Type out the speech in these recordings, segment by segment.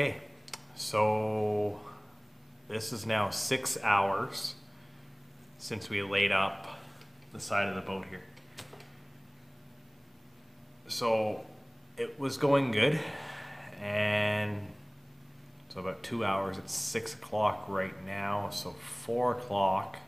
Okay, so this is now six hours since we laid up the side of the boat here. So it was going good, and so about two hours. It's six o'clock right now, so four o'clock.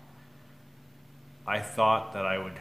I thought that I would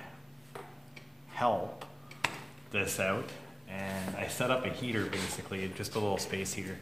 help this out, and I set up a heater basically, just a little space heater,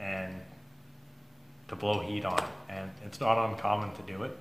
and to blow heat on it. And it's not uncommon to do it.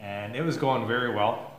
And it was going very well.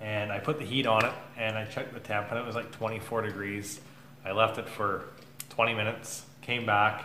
And I put the heat on it and I checked the temp and it was like 24 degrees. I left it for 20 minutes, came back.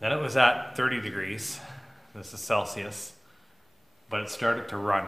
Then it was at 30 degrees. This is Celsius. But it started to run.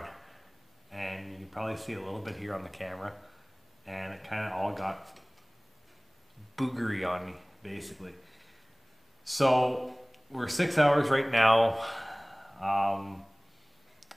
And you can probably see a little bit here on the camera. And it kind of all got boogery on me, basically. So we're six hours right now. Um,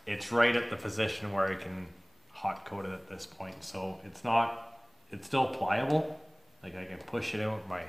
it's right at the position where I can hot coat it at this point. So it's not, it's still pliable. Like I can push it in with my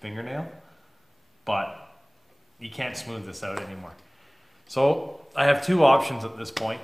fingernail, but you can't smooth this out anymore. So I have two options at this point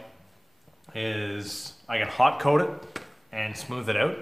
is I can hot coat it and smooth it out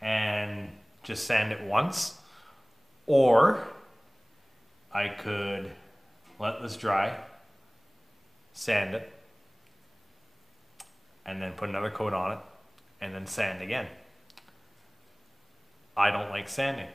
and just sand it once or I could let this dry, sand it, and then put another coat on it, and then sand again. I don't like sanding.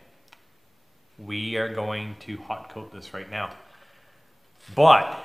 We are going to hot coat this right now. But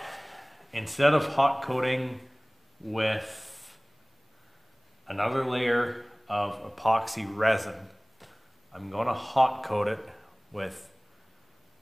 instead of hot coating with another layer of epoxy resin, I'm going to hot coat it with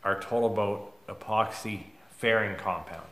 our Total Boat epoxy fairing compound.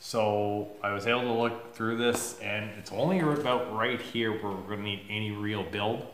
So I was able to look through this and it's only about right here where we're gonna need any real build.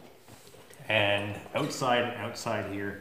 And outside and outside here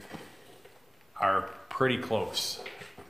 are pretty close.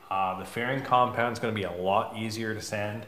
Uh, the fairing compound is gonna be a lot easier to sand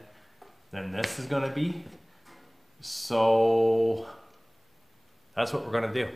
than this is gonna be. So that's what we're gonna do.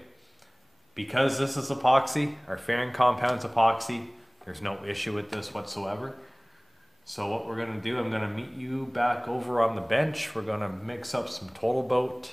Because this is epoxy, our fairing compound's epoxy, there's no issue with this whatsoever. So what we're gonna do, I'm gonna meet you back over on the bench. We're gonna mix up some Total Boat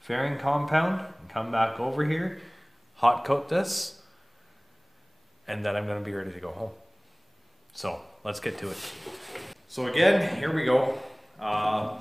fairing compound and come back over here, hot coat this, and then I'm gonna be ready to go home. So let's get to it. So again, here we go. Uh,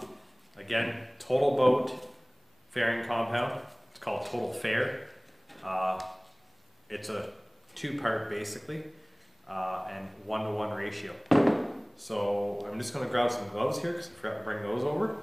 again, Total Boat fairing compound. It's called Total Fair. Uh, it's a two part basically uh, and one to one ratio. So I'm just gonna grab some gloves here because I forgot to bring those over.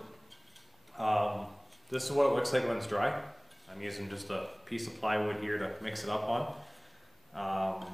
Um, this is what it looks like when it's dry. I'm using just a piece of plywood here to mix it up on. Um,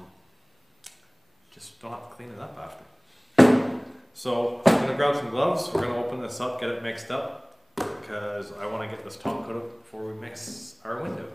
just don't have to clean it up after. So I'm gonna grab some gloves. We're gonna open this up, get it mixed up because I want to get this top coat up before we mix our window.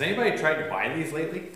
Has anybody tried to buy these lately?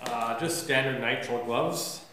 Uh, just standard nitrile gloves.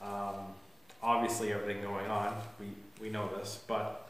Um, obviously everything going on, we, we know this, but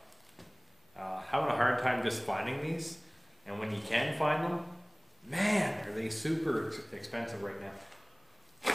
uh, having a hard time just finding these. And when you can find them, man, are they super ex- expensive right now.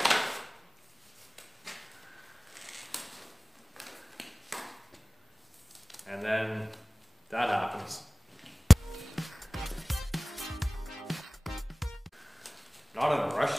And then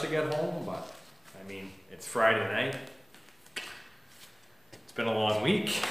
to get home, but I mean, it's Friday night. It's been a long week.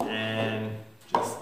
and just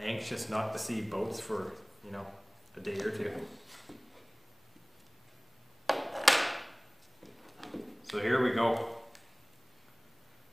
anxious not to see boats for, you know, a day or two. So here we go.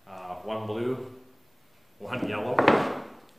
Uh, one blue, one yellow,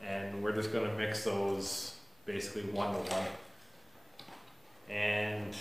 and we're just gonna mix those basically one to one. And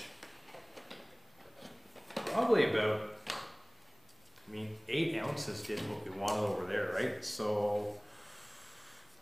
probably about, I mean, eight ounces did what we wanted over there, right? So,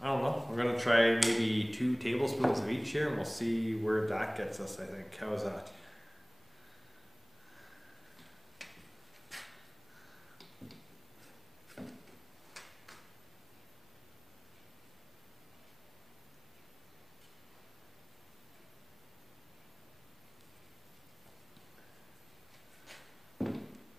I don't know, we're gonna try maybe two tablespoons of each here and we'll see where that gets us, I think. How's that?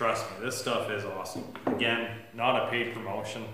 Trust me, this stuff is awesome. Again, not a paid promotion,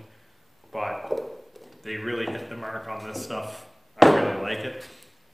but they really hit the mark on this stuff. I really like it.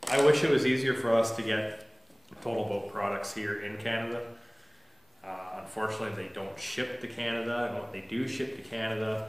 I wish it was easier for us to get Total Boat products here in Canada. Uh, unfortunately, they don't ship to Canada, and what they do ship to Canada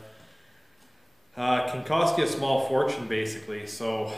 uh, can cost you a small fortune, basically. So,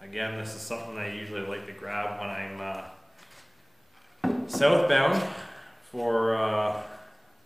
again, this is something I usually like to grab when I'm uh, southbound for uh, a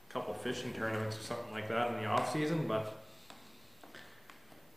couple fishing tournaments or something like that in the off season. But,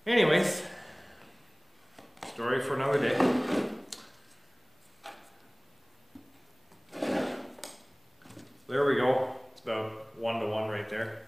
anyways, story for another day. There we go. It's about one to one right there.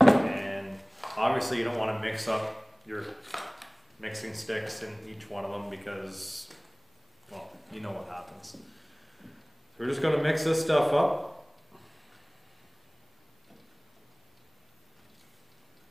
And obviously you don't want to mix up your mixing sticks in each one of them because, well, you know what happens. So we're just going to mix this stuff up.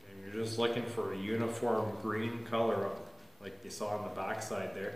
And you're just looking for a uniform green color like you saw on the back side there.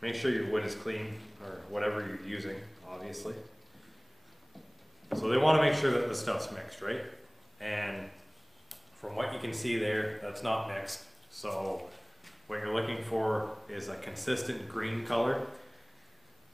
Make sure your wood is clean, or whatever you're using, obviously. So they want to make sure that the stuff's mixed, right? And from what you can see there, that's not mixed. So what you're looking for is a consistent green color.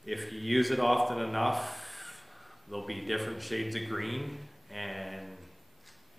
If you use it often enough, there'll be different shades of green and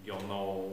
you'll know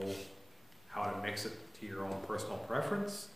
how to mix it to your own personal preference.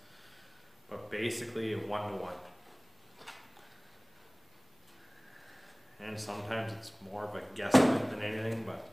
But basically one to one. and sometimes it's more of a guesstimate than anything, but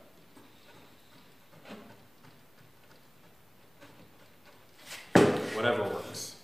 whatever works.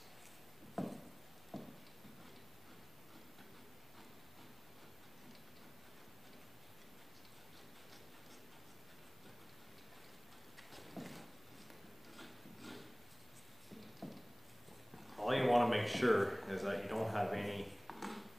All you want to make sure is that you don't have any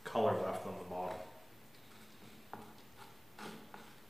color left on the bottom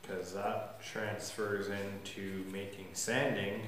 because that transfers into making sanding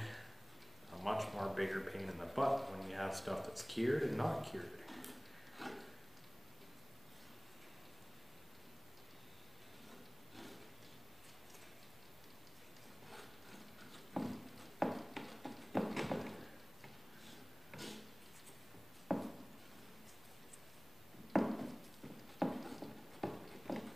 a much more bigger pain in the butt when you have stuff that's cured and not cured.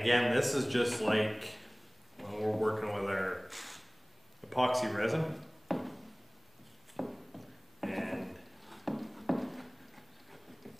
Again, this is just like when we're working with our epoxy resin. And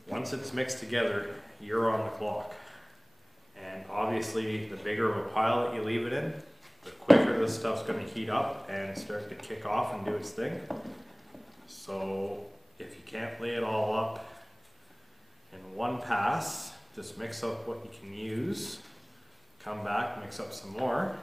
once it's mixed together, you're on the clock. And obviously, the bigger of a pile that you leave it in, the quicker this stuff's going to heat up and start to kick off and do its thing. So if you can't lay it all up in one pass, just mix up what you can use come back, mix up some more,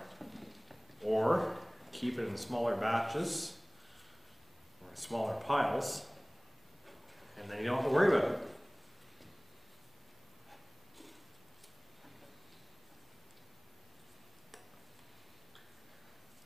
or keep it in smaller batches or smaller piles, and then you don't have to worry about it.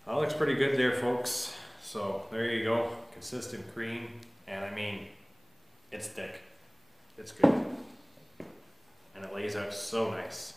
That looks pretty good there, folks. So there you go, consistent cream, and I mean, it's thick. It's good. And it lays out so nice.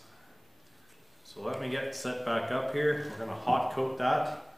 So let me get set back up here. We're gonna hot coat that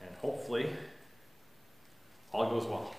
and hopefully all goes well.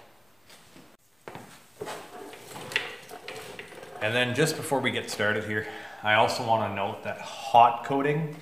And then just before we get started here, I also want to note that hot coating,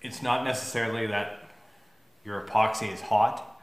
it's not necessarily that your epoxy is hot.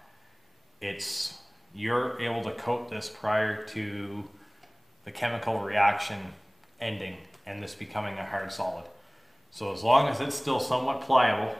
It's you're able to coat this prior to the chemical reaction ending and this becoming a hard solid. So as long as it's still somewhat pliable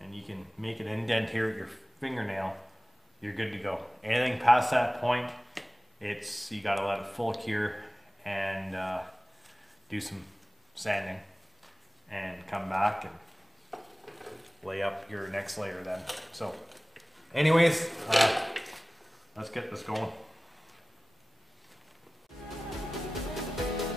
and you can make an indent here at your fingernail, you're good to go. Anything past that point, it's you gotta let it full cure and uh, do some sanding and come back and lay up your next layer then. So anyways, uh, let's get this going.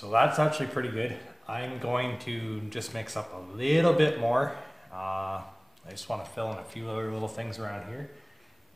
So that's actually pretty good. I'm going to just mix up a little bit more. Uh, I just want to fill in a few other little things around here.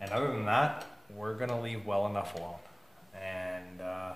And other than that, we're going to leave well enough alone. And uh,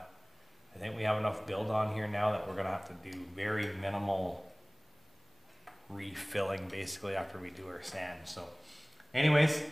I think we have enough build on here now that we're going to have to do very minimal refilling basically after we do our sand. So anyways,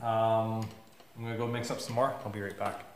um, I'm going to go mix up some more. I'll be right back.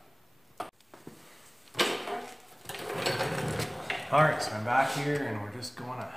All right, so I'm back here and we're just going to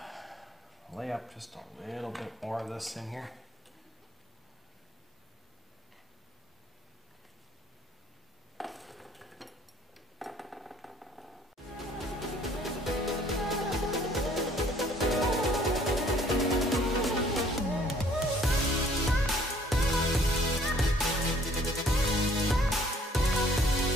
lay up just a little bit more of this in here.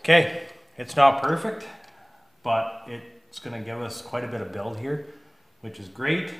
Okay, it's not perfect, but it's gonna give us quite a bit of build here, which is great.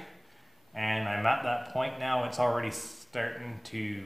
And I'm at that point now, it's already starting to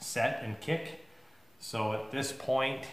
set and kick. So at this point,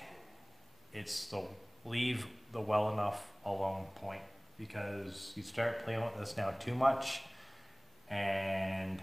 it's the leave the well enough alone point because you start playing with this now too much and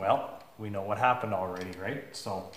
well, we know what happened already, right? So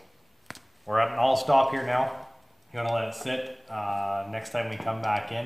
we're at an all stop here now. You want to let it sit. Uh, next time we come back in,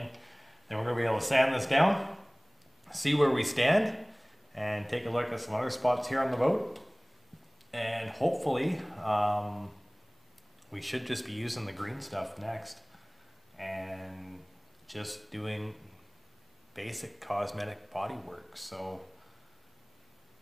then we're going to be able to sand this down, see where we stand, and take a look at some other spots here on the boat. And hopefully, um, we should just be using the green stuff next and just doing basic cosmetic body work. So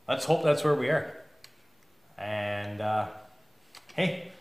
let's hope that's where we are. And uh, hey,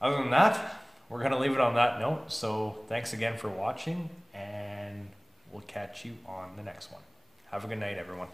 other than that, we're going to leave it on that note. So thanks again for watching, and we'll catch you on the next one. Have a good night, everyone.